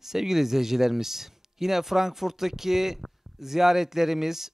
Sevgili izleyicilerimiz, yine Frankfurt'taki ziyaretlerimiz,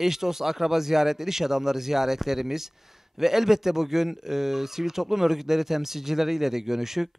eş dost akraba ziyaretleri, iş adamları ziyaretlerimiz ve elbette bugün e, sivil toplum örgütleri temsilcileriyle de görüştük.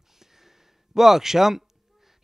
Bu akşam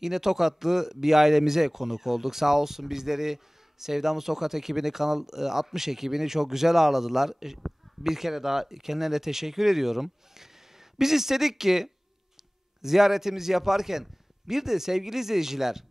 yine Tokatlı bir ailemize konuk olduk. Sağ olsun bizleri Sevdamız Tokat ekibini, Kanal e, 60 ekibini çok güzel ağırladılar. E, Bir kere daha kendilerine teşekkür ediyorum. Biz istedik ki ziyaretimizi yaparken bir de sevgili izleyiciler,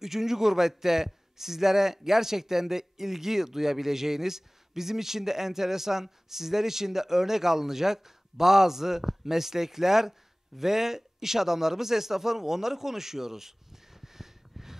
üçüncü gurbette sizlere gerçekten de ilgi duyabileceğiniz, bizim için de enteresan, sizler için de örnek alınacak bazı meslekler ve iş adamlarımız, esnaflarımız onları konuşuyoruz.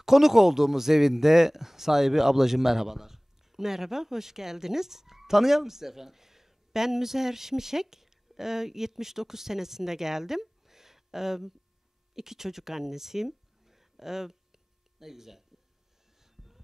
Konuk olduğumuz evinde sahibi ablacığım merhabalar. Merhaba, hoş geldiniz. Tanıyalım sizi efendim. Ben Müzehir Şimşek, e, 79 senesinde geldim. İki çocuk annesiyim. E, Ne güzel.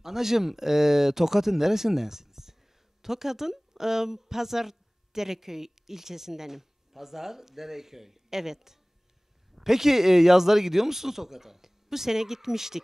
Anacığım e, Tokat'ın neresindensiniz? Tokat'ın e, Pazar Dereköy ilçesindenim. Pazar, Dereköy. Evet, Peki e, yazları gidiyor musun Tokat'a? bu sene gitmiştik.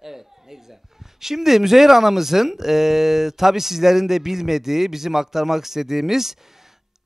Evet, ne güzel. Şimdi Müzeyir anamızın e, tabi sizlerin de bilmediği, bizim aktarmak istediğimiz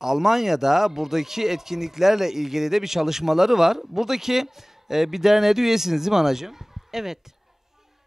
Almanya'da buradaki etkinliklerle ilgili de bir çalışmaları var. Buradaki e, bir derneğe de üyesiniz değil mi anacığım? Evet,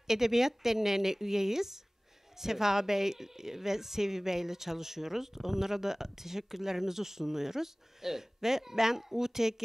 Edebiyat Derneği'ne üyeyiz. Sefa Bey ve Sevi Bey ile çalışıyoruz. Onlara da teşekkürlerimizi sunuyoruz. Evet. Ve ben UTG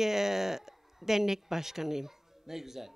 Dernek Başkanıyım. Ne güzel.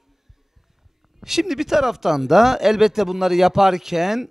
Şimdi bir taraftan da elbette bunları yaparken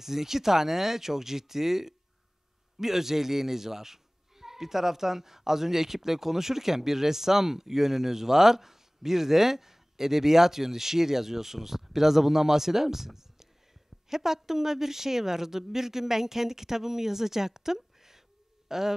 sizin iki tane çok ciddi bir özelliğiniz var. Bir taraftan az önce ekiple konuşurken bir ressam yönünüz var. Bir de edebiyat yönü, şiir yazıyorsunuz. Biraz da bundan bahseder misiniz? Hep aklımda bir şey vardı. Bir gün ben kendi kitabımı yazacaktım. Ee,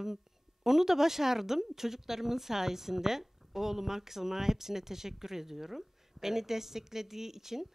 onu da başardım çocuklarımın sayesinde. Oğluma, kızıma hepsine teşekkür ediyorum. Beni desteklediği için.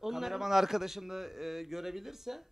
Onlara Kameraman arkadaşım da e, görebilirse.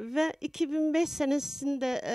ve 2005 senesinde e,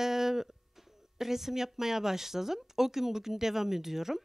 resim yapmaya başladım. O gün bugün devam ediyorum.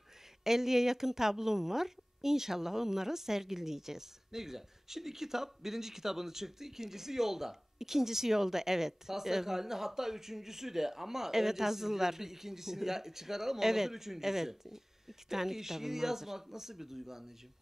50'ye yakın tablom var. İnşallah onları sergileyeceğiz. Ne güzel. Şimdi kitap, birinci kitabını çıktı, ikincisi yolda. İkincisi yolda evet. Taslak Ee, halinde hatta üçüncüsü de ama Evet, hazırlar. bir ikincisini ya- çıkaralım ondan evet, sonra üçüncüsü. evet. İki tane Peki kitabım şiir hazır. yazmak nasıl bir duygu anneciğim?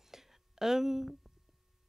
Em,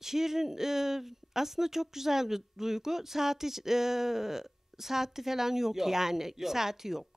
şiirin e, aslında çok güzel bir duygu. Saati e, saati falan yok, Yok, yani. yok. Saati yok.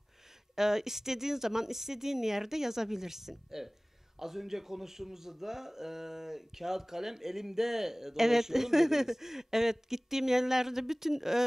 E, istediğin zaman istediğin yerde yazabilirsin. Evet. Az önce konuştuğumuzda da e, kağıt kalem elimde Evet. dolaşıyorum dediniz. evet, gittiğim yerlerde bütün e,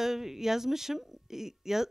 yazmışım. E, ya-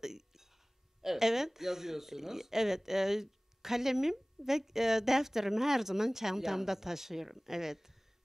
Evet. evet. Yazıyorsunuz. Evet, e, kalemim ve e, defterim her zaman çantamda Yanınızda. taşıyorum. Evet.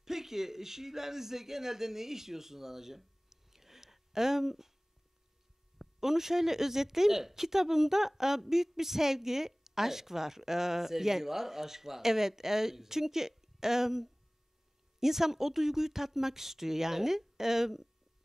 Peki şiirlerinizde genelde ne işliyorsunuz anacığım? Em, onu şöyle özetleyeyim. Evet. Kitabımda e, büyük bir sevgi, aşk var. E, Sevgi yani- var, aşk var. Evet, e, çünkü e, insan o duyguyu tatmak istiyor yani. E,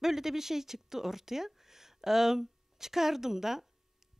böyle de bir şey çıktı ortaya. E, çıkardım da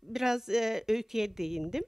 biraz e, öyküye değindim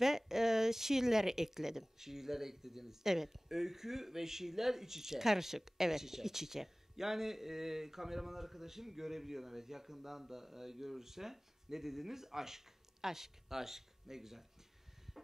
ve e, şiirleri ekledim. Şiirler eklediniz. Evet, Öykü ve şiirler iç içe. karışık. Evet, İç içe. iç içe. Yani e, kameraman arkadaşım görebiliyor evet yakından da e, görürse. Ne dediniz? Aşk. Aşk. Aşk. Ne güzel.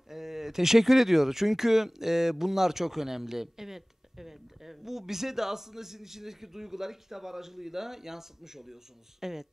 E, teşekkür ediyoruz. Çünkü e, bunlar çok önemli. Evet, evet, evet. Bu bize de aslında sizin içindeki duyguları kitap aracılığıyla yansıtmış oluyorsunuz. Evet,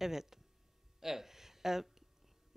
evet. Evet. E,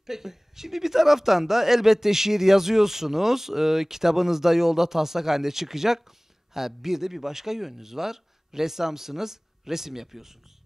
Peki. Şimdi bir taraftan da elbette şiir yazıyorsunuz. E, kitabınız da yolda taslak halinde çıkacak. Ha, bir de bir başka yönünüz var. Ressamsınız. Resim yapıyorsunuz.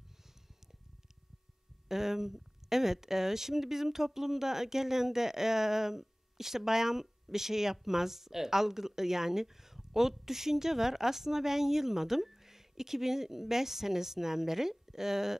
Eee, Evet, eee, şimdi bizim toplumda genelde eee, işte bayan bir şey yapmaz, Evet. algı yani o düşünce var. Aslında ben yılmadım. 2005 senesinden beri eee,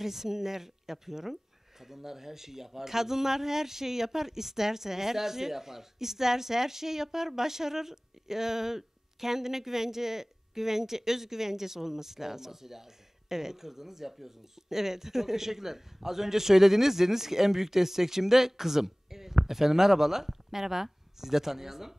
resimler yapıyorum. Kadınlar her şeyi yapar. Kadınlar her şeyi yapar, isterse her İsterse şey, yapar. isterse her şeyi yapar, başarır. Eee, kendine güvence, güvence, özgüvencesi olması lazım. Olması lazım. Evet. Bunu kırdınız yapıyorsunuz. Evet. Çok teşekkürler. Az önce söylediniz dediniz ki en büyük destekçim de kızım. Evet. Efendim merhabalar. Merhaba, Sizi de tanıyalım.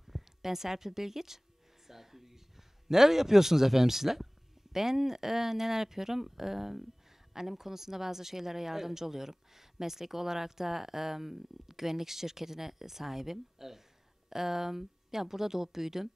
ben Serpil Bilgiç. Serpil Bilgiç. Neler yapıyorsunuz efendim sizler? Ben e, neler yapıyorum? E, annem konusunda bazı şeylere yardımcı oluyorum. Meslek olarak da e, güvenlik şirketine sahibim. Evet. E, ya burada doğup büyüdüm.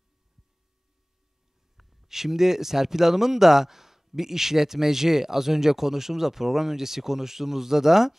Şimdi Serpil Hanım'ın da bir işletmeci az önce konuştuğumuzda program öncesi konuştuğumuzda da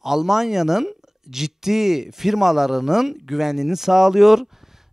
Almanya'nın ciddi firmalarının güvenliğini sağlıyor.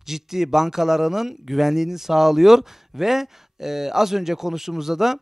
Ciddi bankalarının güvenliğini sağlıyor ve e, az önce konuştuğumuzda da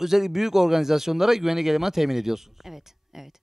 özellikle büyük organizasyonlara güvenlik elemanı temin ediyorsunuz. Evet, evet.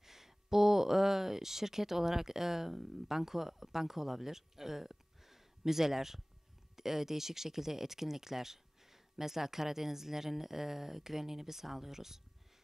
Bu e, şirket olarak e, banko banka olabilir. E, müzeler, e, değişik şekilde etkinlikler. Mesela Karadenizlilerin e, güvenliğini biz sağlıyoruz.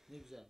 Ne güzel.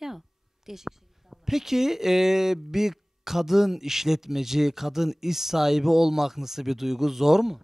Ya değişik şekilde. Peki e, bir kadın işletmeci, kadın iş sahibi olmak nasıl bir duygu? Zor mu?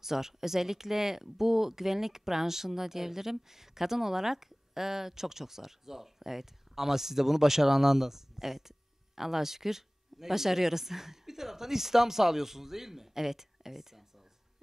Zor. Özellikle bu güvenlik branşında diyebilirim. Kadın olarak e, çok çok zor. Zor. Evet, Ama siz de bunu başaranlardansınız. evet. Allah'a şükür Ne başarıyoruz. Bir taraftan istihdam sağlıyorsunuz değil mi? evet, evet.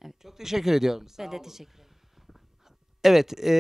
Evet. Çok teşekkür ediyorum. Sağ Ben de olun. teşekkür ederim. Evet, e,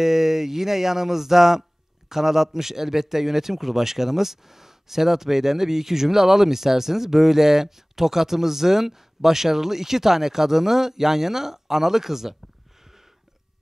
yine yanımızda Kanal 60 elbette yönetim kurulu başkanımız Sedat Bey'den de bir iki cümle alalım isterseniz. Böyle tokatımızın başarılı iki tane kadını yan yana analı kızı.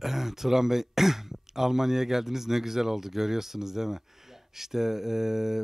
Turan Bey, Almanya'ya geldiniz ne güzel oldu görüyorsunuz değil mi? İşte e,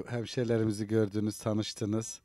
hemşehrilerimizi gördünüz, tanıştınız.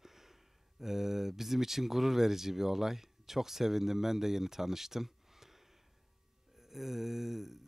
E, bizim için gurur verici bir olay. Çok sevindim, ben de yeni tanıştım. E,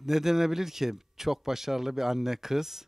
ne denebilir ki? Çok başarılı bir anne kız.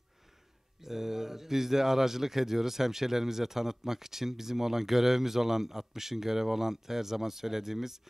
E, biz de aracılık ediyoruz hemşehrilerimize tanıtmak için. Bizim olan görevimiz olan, 60'ın görevi olan her zaman söylediğimiz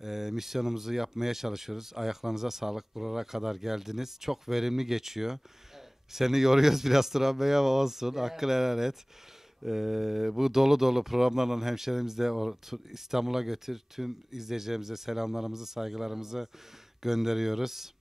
e, misyonumuzu yapmaya çalışıyoruz. Ayaklarınıza sağlık. Buralara kadar geldiniz. Çok verimli geçiyor. Seni yoruyoruz biraz Turan Bey ama olsun. Hakkını helal et. E, bu dolu dolu programlarla de tu- İstanbul'a götür. Tüm izleyicilerimize selamlarımızı, saygılarımızı gönderiyoruz.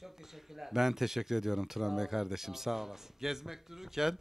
Çok teşekkürler. Ben teşekkür ediyorum Turan Bey kardeşim. Sağ olasın. Gezmek dururken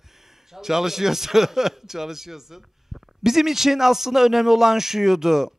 çalışıyorsun. çalışıyorsun. Bizim için aslında önemli olan şuydu.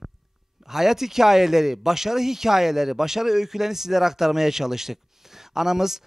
Hayat hikayeleri, başarı hikayeleri, başarı öykülerini sizlere aktarmaya çalıştık. Anamız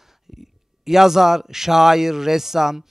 yazar, şair, ressam.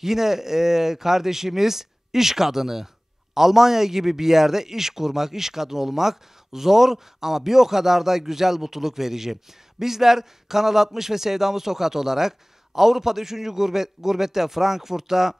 Yine e, kardeşimiz iş kadını. Almanya gibi bir yerde iş kurmak, iş kadını olmak zor ama bir o kadar da güzel mutluluk verici. Bizler Kanal 60 ve Sevdamız Tokat olarak Avrupa'da 3. Gurbet, gurbette Frankfurt'ta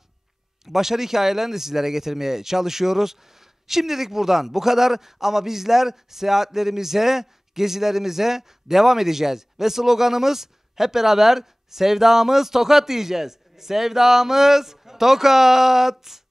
başarı hikayelerini de sizlere getirmeye çalışıyoruz. Şimdilik buradan bu kadar ama bizler seyahatlerimize, gezilerimize devam edeceğiz. Ve sloganımız hep beraber sevdamız tokat diyeceğiz. Sevdamız tokat.